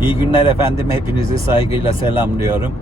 İyi günler efendim. Hepinizi saygıyla selamlıyorum.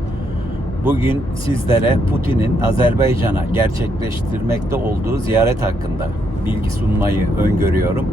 Bugün sizlere Putin'in Azerbaycan'a gerçekleştirmekte olduğu ziyaret hakkında bilgi sunmayı öngörüyorum.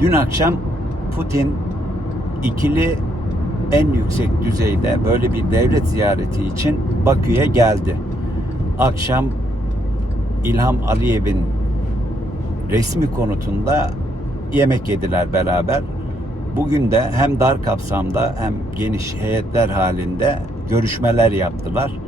Dün akşam Putin ikili en yüksek düzeyde böyle bir devlet ziyareti için Bakü'ye geldi. Akşam İlham Aliyev'in resmi konutunda yemek yediler beraber. Bugün de hem dar kapsamda hem geniş heyetler halinde görüşmeler yaptılar.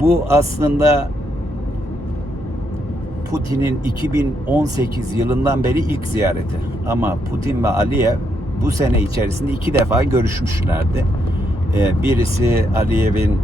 Bu aslında Putin'in 2018 yılından beri ilk ziyareti. Ama Putin ve Aliyev bu sene içerisinde iki defa görüşmüşlerdi. Ee, Birisi Aliyev'in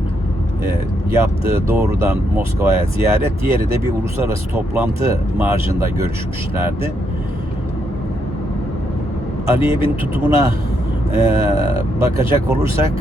e, yaptığı doğrudan Moskova'ya ziyaret, diğeri de bir uluslararası toplantı marjında görüşmüşlerdi. Aliyev'in tutumuna e, bakacak olursak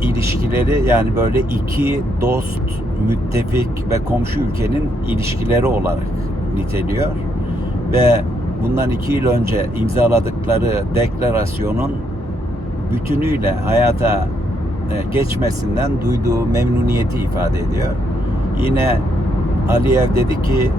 ilişkileri yani böyle iki dost, müttefik ve komşu ülkenin ilişkileri olarak niteliyor ve bundan iki yıl önce imzaladıkları deklarasyonun bütünüyle hayata e, geçmesinden duyduğu memnuniyeti ifade ediyor. Yine Aliyev dedi ki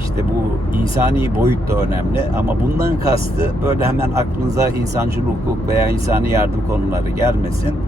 işte bu insani boyut da önemli ama bundan kastı böyle hemen aklınıza insancıl hukuk veya insani yardım konuları gelmesin.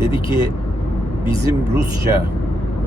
Dedi ki bizim Rusça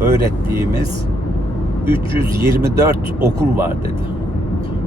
öğrettiğimiz 324 okul var dedi.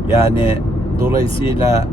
Yani dolayısıyla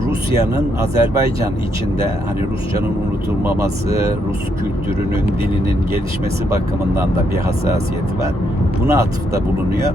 Rusya'nın Azerbaycan içinde hani Rusçanın unutulmaması, Rus kültürünün, dilinin gelişmesi bakımından da bir hassasiyeti var. Buna atıfta bulunuyor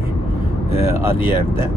e, Aliyev'de.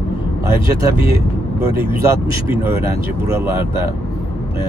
Ayrıca tabii böyle 160 bin öğrenci buralarda e,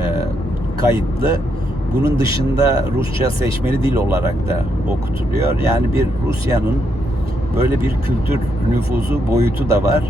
kayıtlı. Bunun dışında Rusça seçmeli dil olarak da okutuluyor. Yani bir Rusya'nın böyle bir kültür nüfuzu boyutu da var.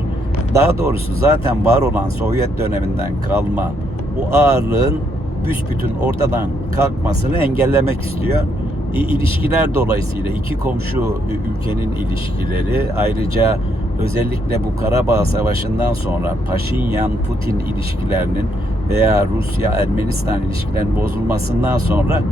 Daha doğrusu zaten var olan Sovyet döneminden kalma o ağırlığın büsbütün ortadan kalkmasını engellemek istiyor. İlişkiler dolayısıyla iki komşu ülkenin ilişkileri ayrıca özellikle bu Karabağ Savaşı'ndan sonra Paşinyan-Putin ilişkilerinin veya Rusya-Ermenistan ilişkilerinin bozulmasından sonra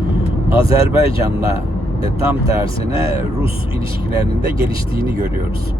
Azerbaycan'la e, tam tersine Rus ilişkilerinin de geliştiğini görüyoruz.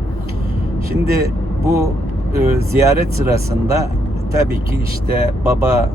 Şimdi bu e, ziyaret sırasında tabii ki işte baba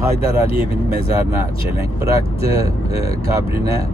Haydar Aliyev'in mezarına çelenk bıraktı e, kabrine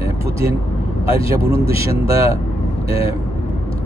e, Putin ayrıca bunun dışında e,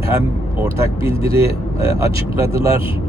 hem ortak bildiri e, açıkladılar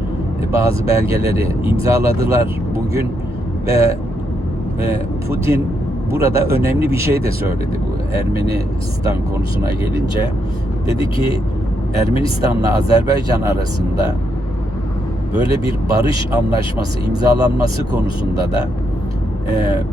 e, bazı belgeleri imzaladılar bugün ve Putin burada önemli bir şey de söyledi bu Ermenistan konusuna gelince dedi ki Ermenistan'la Azerbaycan arasında böyle bir barış anlaşması imzalanması konusunda da e,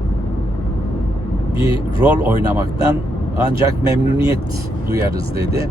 bir rol oynamaktan ancak memnuniyet duyarız dedi.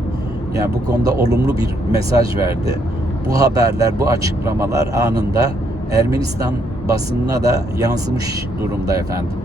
Yani bu konuda olumlu bir mesaj verdi. Bu haberler, bu açıklamalar anında Ermenistan basınına da yansımış durumda efendim.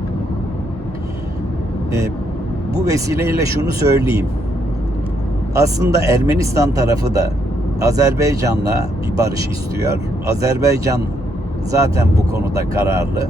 E, bu vesileyle şunu söyleyeyim. Aslında Ermenistan tarafı da Azerbaycan'la bir barış istiyor. Azerbaycan zaten bu konuda kararlı.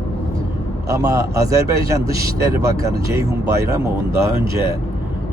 Ama Azerbaycan Dışişleri Bakanı Ceyhun Bayramov'un daha önce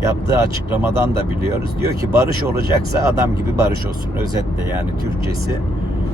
yaptığı açıklamadan da biliyoruz. Diyor ki barış olacaksa adam gibi barış olsun. Özetle yani Türkçesi.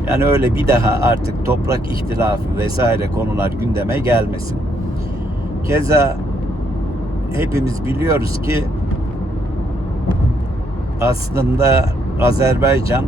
Yani öyle bir daha artık toprak ihtilafı vesaire konular gündeme gelmesin. Keza hepimiz biliyoruz ki aslında Azerbaycan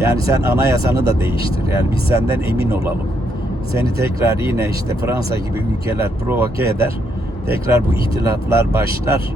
yani sen anayasanı da değiştir. Yani biz senden emin olalım. Seni tekrar yine işte Fransa gibi ülkeler provoke eder. Tekrar bu ihtilaflar başlar.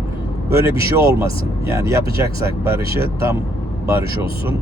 Böyle bir şey olmasın. Yani yapacaksak barışı tam barış olsun.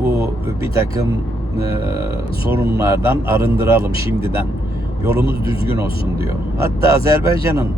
Bu bir takım e, sorunlardan arındıralım şimdiden. Yolumuz düzgün olsun diyor. Hatta Azerbaycan'ın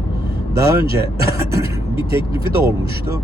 daha önce bir teklifi de olmuştu.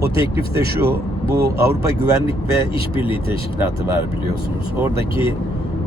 O teklif de şu, bu Avrupa Güvenlik ve İşbirliği Teşkilatı var biliyorsunuz. Oradaki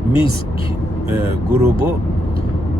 Minsk e, grubu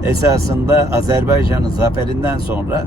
esasında Azerbaycan'ın zaferinden sonra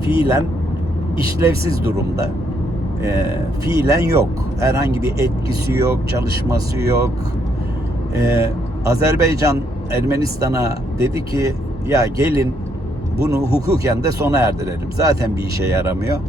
fiilen işlevsiz durumda. E, fiilen yok. Herhangi bir etkisi yok, çalışması yok. E, Azerbaycan Ermenistan'a dedi ki ya gelin bunu hukuken de sona erdirelim. Zaten bir işe yaramıyor.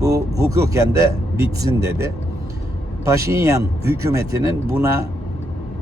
Bu hukuken de bitsin dedi. Paşinyan hükümetinin buna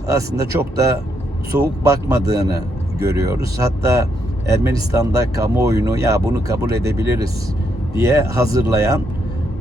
aslında çok da soğuk bakmadığını görüyoruz. Hatta Ermenistan'da kamuoyunu ya bunu kabul edebiliriz diye hazırlayan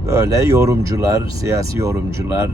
böyle yorumcular, siyasi yorumcular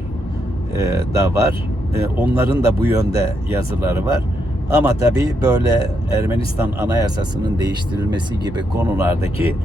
e, da var. E, onların da bu yönde yazıları var. Ama tabii böyle Ermenistan Anayasası'nın değiştirilmesi gibi konulardaki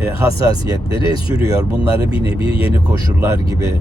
e, hassasiyetleri sürüyor. Bunları bir nevi yeni koşullar gibi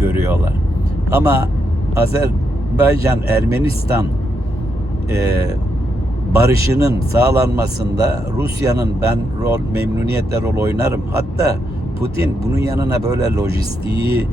görüyorlar. Ama Azerbaycan Ermenistan e, barışının sağlanmasında Rusya'nın ben rol memnuniyetle rol oynarım. Hatta Putin bunun yanına böyle lojistiği,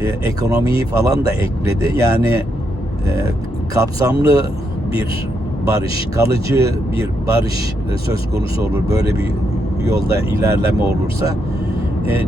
e, ekonomiyi falan da ekledi. Yani e, kapsamlı bir barış, kalıcı bir barış e, söz konusu olur. Böyle bir yolda ilerleme olursa. E,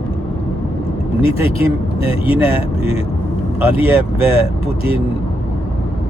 nitekim e, yine e, Aliyev ve Putin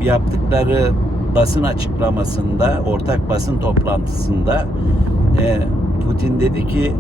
yaptıkları basın açıklamasında, ortak basın toplantısında e, Putin dedi ki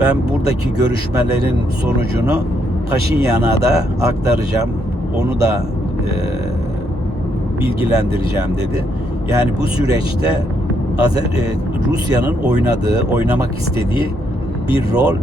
ben buradaki görüşmelerin sonucunu Paşinyan'a da aktaracağım. Onu da e, bilgilendireceğim dedi. Yani bu süreçte Azer, e, Rusya'nın oynadığı, oynamak istediği bir rol e,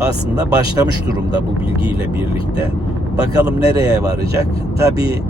aslında başlamış durumda bu bilgiyle birlikte. Bakalım nereye varacak? Tabii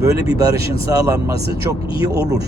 böyle bir barışın sağlanması çok iyi olur.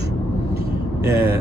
E,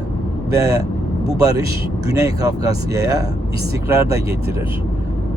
ve bu barış Güney Kafkasya'ya istikrar da getirir.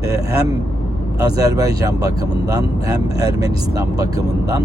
E, hem Azerbaycan bakımından hem Ermenistan bakımından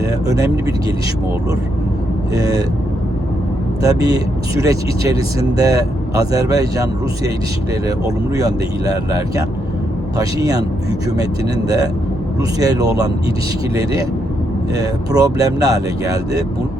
e, önemli bir gelişme olur. E, Tabii süreç içerisinde Azerbaycan-Rusya ilişkileri olumlu yönde ilerlerken Paşinyan hükümetinin de Rusya ile olan ilişkileri e, problemli hale geldi. Bu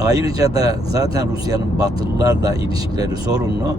ayrıca da zaten Rusya'nın Batılılarla ilişkileri sorunlu.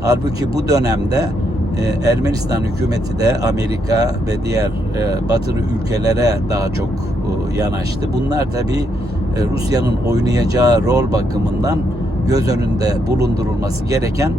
Halbuki bu dönemde e, Ermenistan hükümeti de Amerika ve diğer e, batılı ülkelere daha çok e, yanaştı. Bunlar tabii e, Rusya'nın oynayacağı rol bakımından göz önünde bulundurulması gereken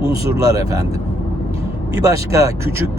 unsurlar efendim. Bir başka küçük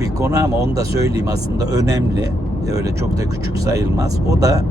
bir konu ama onu da söyleyeyim aslında önemli. Öyle çok da küçük sayılmaz. O da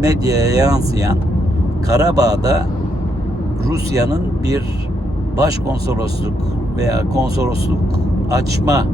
medyaya yansıyan Karabağ'da Rusya'nın bir başkonsolosluk veya konsolosluk açma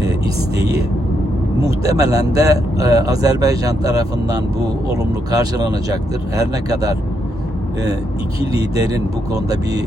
e, isteği muhtemelen de e, Azerbaycan tarafından bu olumlu karşılanacaktır. Her ne kadar e, iki liderin bu konuda bir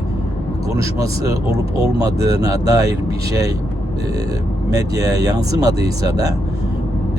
konuşması olup olmadığına dair bir şey e, medyaya yansımadıysa da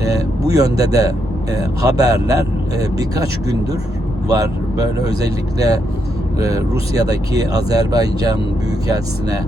e, bu yönde de e, haberler e, birkaç gündür var. Böyle özellikle e, Rusya'daki Azerbaycan Büyükelçisi'ne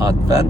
atfen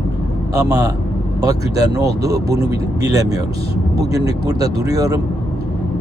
ama Bakü'de ne oldu bunu bilemiyoruz. Bugünlük burada duruyorum.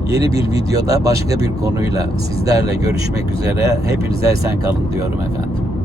Yeni bir videoda başka bir konuyla sizlerle görüşmek üzere. Hepinize esen kalın diyorum efendim.